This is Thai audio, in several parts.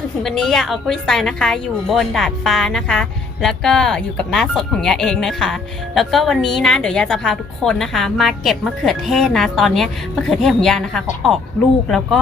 นวันนี้ยาออกคุยไซนะคะ อยู่บนดาดฟ้านะคะ แล้วก็อยู่กับหน้าสดของยาเองนะคะ แล้วก็วันนี้นะเดี๋ยวยาจะพาทุกคนนะคะ มาเก็บมะเขือเทศนะ ตอนนี้มะเขือเทศของยานะคะเขาออกลูกแล้วก็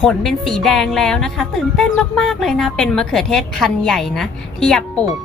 ผลเป็นสีแดงแล้วนะคะ ตื่นเต้นมากๆเลยนะ เป็นมะเขือเทศพันธุ์ใหญ่นะ ที่ยาปลูก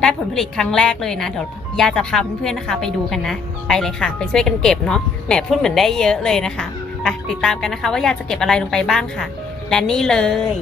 ได้ผลผลิตครั้งแรกเลยนะ เดี๋ยวยาจะพาเพื่อนๆนะคะ ไปดูกันนะ ไปเลยค่ะ ไปช่วยกันเก็บเนาะแหมพูดเหมือนได้เยอะเลยนะคะไปติดตามกันนะคะ ว่ายาจะเก็บอะไรลงไปบ้างค่ะ และนี่เลย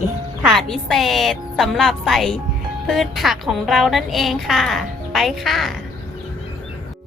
ถาดวิเศษสำหรับใส่พืชผักของเรานั่นเองค่ะ ไปค่ะ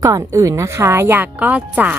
ก่อนอื่นนะคะยาก็จะ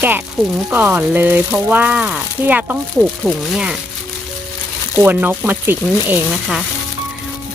แกะถุงก่อนเลย เพราะว่าที่ยาต้องผูกถุงเนี่ยกลัวนกมาจิกนั่นเองนะคะ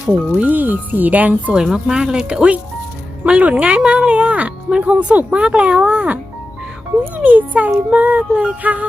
หูยสีแดงสวยมากๆเลยก็อุ้ยมันหลุดง่ายมากเลยอะ่ะ มันคงสุกมากแล้วอะ่ะอุ้ยดีใจมากเลยค่ะ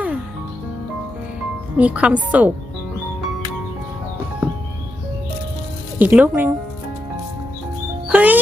มีความสุข อีกลูกหนึ่งเฮ้ย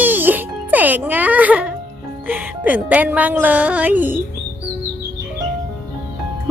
เจ๋งอะตื่นเต้นมากเลย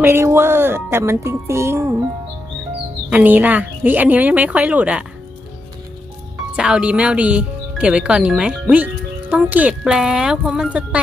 ไม่ได้เวอร์ แต่มันจริง ๆ อันนี้ล่ะเฮ้ยอันนี้ยังไม่ค่อยหลุดอะจะเอาดีไม่เอาดี เก็บไว้ก่อนดีไหมวิต้องเก็บแล้ว เพราะมันจะแต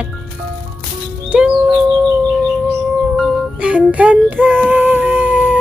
กจึงแทนแทนแท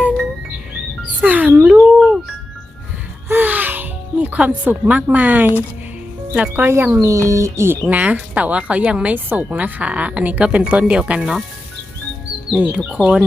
นสามลูก มีความสุขมากมาย แล้วก็ยังมีอีกนะ แต่ว่าเขายังไม่สุกนะคะ อันนี้ก็เป็นต้นเดียวกันเนาะนี่ทุกคน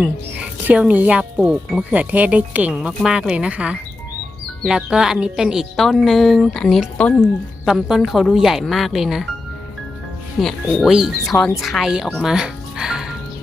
เที่ยวนี้ยาปลูกมะเขือเทศได้เก่งมากๆเลยนะคะ แล้วก็อันนี้เป็นอีกต้นหนึ่งอันนี้ต้นลำต้นเขาดูใหญ่มากเลยนะ เนี่ยโอ้ยช้อนชัยออกมา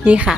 นี่ค่ะ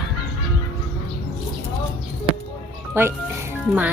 เว้ยไม้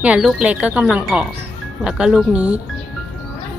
เนี่ยลูกเล็กก็กำลังออก แล้วก็ลูกนี้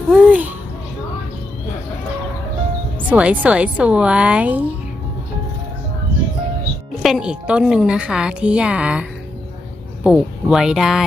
เฮ้ยสวยสวยสวย เป็นอีกต้นหนึ่งนะคะที่อยาปลูกไว้ได้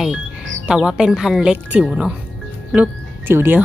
แต่ว่าเป็นพันธุ์เล็กจิ๋วเนาะลูกจิ๋วเดียว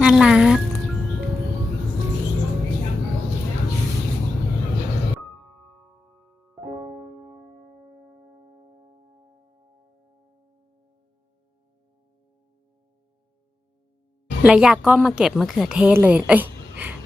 น่ารัก และยาก็มาเก็บมะเขือเทศเลย เอ้ย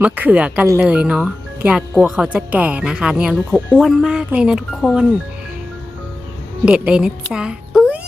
มะเขือกันเลยเนาะยากลัวเขาจะแก่นะคะ เนี่ยลูกเขาอ้วนมากเลยนะทุกคน เด็ดเลยนะจ๊ะอุ้ย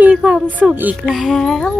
มีความสุขอีกแล้ว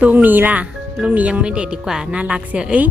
ลูกนี้ล่ะลูกนี้ยังไม่เด็ดดีกว่าน่ารักเสียเอ้ย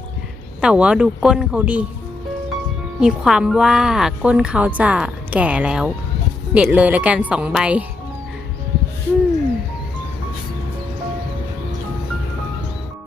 แต่ว่าดูก้นเขาดิมีความว่าก้นเขาจะแก่แล้ว เด็ดเลยแล้วกันสองใบ อืม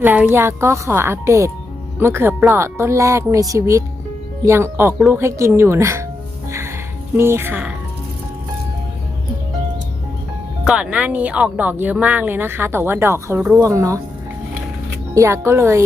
แล้วยาก็ขออัปเดตมะเขือเปราะต้นแรกในชีวิต ยังออกลูกให้กินอยู่นะ นี่ค่ะ ก่อนหน้านี้ออกดอกเยอะมากเลยนะคะ แต่ว่าดอกเขาร่วงเนาะยาก็เลย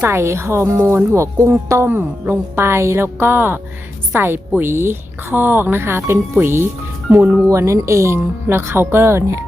ใส่ฮอร์โมนหัวกุ้งต้มลงไปแล้วก็ใส่ปุ๋ยคอกนะคะ เป็นปุ๋ยมูลวัวนั่นเอง แล้วเขาก็เนี่ย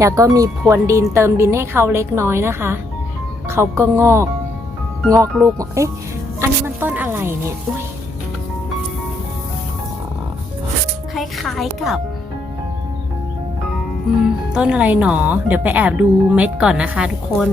ยาก็มีพรวนดินเติมดินให้เขาเล็กน้อยนะคะ เขาก็งอก งอกลูก เอ๊ะอันนี้มันต้นอะไรเนี่ย อุ้ย คล้ายๆกับ ต้นอะไรหนอ เดี๋ยวไปแอบดูเม็ดก่อนนะคะทุกคน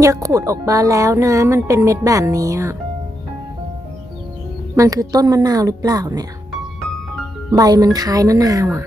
อย่าขูดออกมาแล้วนะ มันเป็นเม็ดแบบนี้อะ มันคือต้นมะนาวหรือเปล่าเนี่ย ใบมันคล้ายมะนาวอะ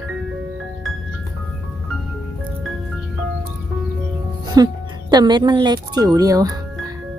แต่เม็ดมันเล็กจิ๋วเดียว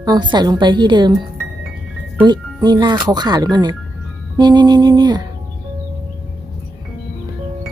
เอาใส่ลงไปที่เดิม อุ๊ยนี่ล่ากเขาขาดหรือเปล่าเนี่ยเนี่ยเนี่ยเนี่ยเนี่ย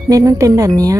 เม็ดมันเป็นแบบเนี้ย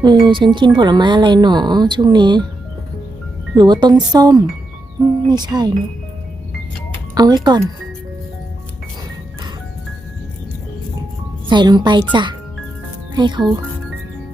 เออฉันกินผลไม้อะไรหนอช่วงนี้ หรือว่าต้นส้ม ไม่ใช่เนอะเอาไว้ก่อน ใส่ลงไปจ้ะ ให้เขา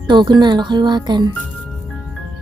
โตขึ้นมาแล้วค่อยว่ากัน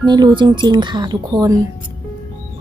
ไม่รู้จริง ๆ ค่ะทุกคน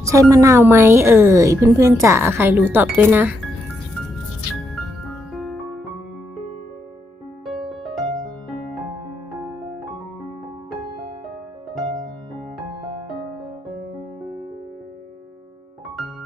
ใช่มะนาวไหมเอ่ย เพื่อนๆจ๋าใครรู้ตอบด้วยนะ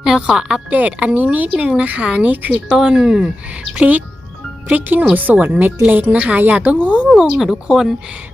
แล้วขออัปเดตอันนี้นิดนึงนะคะ นี่คือต้นพริก พริกขี้หนูสวนเม็ดเล็กนะคะ ยาก็งงงๆอะทุกคน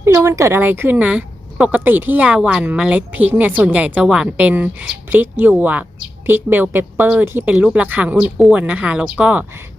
ไม่รู้มันเกิดอะไรขึ้นนะ ปกติที่ยาหวานเมล็ดพริกเนี่ยส่วนใหญ่จะหวานเป็นพริกหยวกพริกเบลเปปเปอร์ ที่เป็นรูประฆังอ้วนๆนะคะ แล้วก็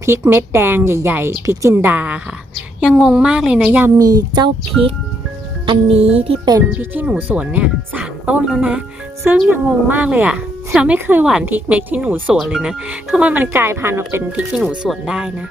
พริกเม็ดแดงใหญ่ๆพริกจินดาค่ะ ยังงงมากเลยนะยามีเจ้าพริก อันนี้ที่เป็นพริกขี้หนูสวนเนี่ยสามต้นแล้วนะ ซึ่งยังงงมากเลยอะ่ะฉันไม่เคยหวานพริกเม็ดขี้หนูสวนเลยนะทำไมมันกลายพันธุ์มาเป็นพริกขี้หนูสวนได้นะ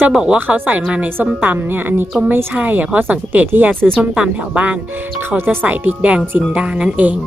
จะบอกว่าเขาใส่มาในส้มตำเนี่ยอันนี้ก็ไม่ใช่อะ่ะเพราะสังเกตที่ยาซื้อส้มตำแถวบ้าน เขาจะใส่พริกแดงจินดานั่นเอง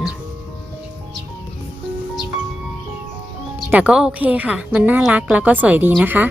แต่ก็โอเคค่ะ มันน่ารักแล้วก็สวยดีนะคะ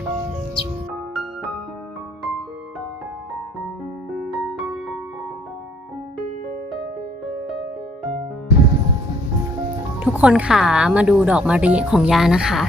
ทุกคนค่ะมาดูดอกมะลิของยานะคะ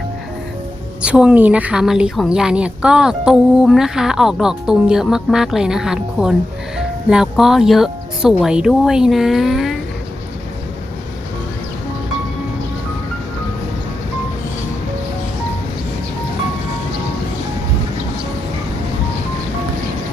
ช่วงนี้นะคะมะลิของยาเนี่ยก็ตูมนะคะ ออกดอกตูมเยอะมากๆเลยนะคะทุกคน แล้วก็เยอะสวยด้วยนะ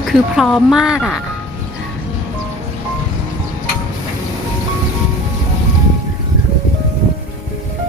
คือพร้อมมากอะ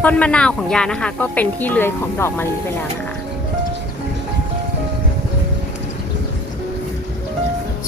ต้นมะนาวของยานะคะ ก็เป็นที่เลื้อยของดอกมะลิไปแล้วนะคะ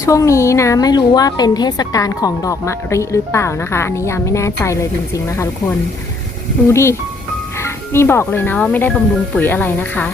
ช่วงนี้นะไม่รู้ว่าเป็นเทศกาลของดอกมะลิหรือเปล่านะคะ อันนี้ยาไม่แน่ใจเลยจริง ๆนะคะทุกคนดูดิ นี่บอกเลยนะว่าไม่ได้บำรุงปุ๋ยอะไรนะคะ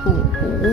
โอ้โห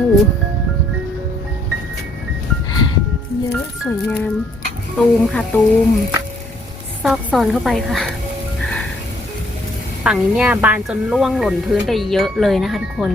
เยอะสวยงาม ตูมค่ะตูม ซอกซอนเข้าไปค่ะ ฝั่งนี้เนี่ยบานจนล่วงหล่นพื้นไปเยอะเลยนะคะทุกคน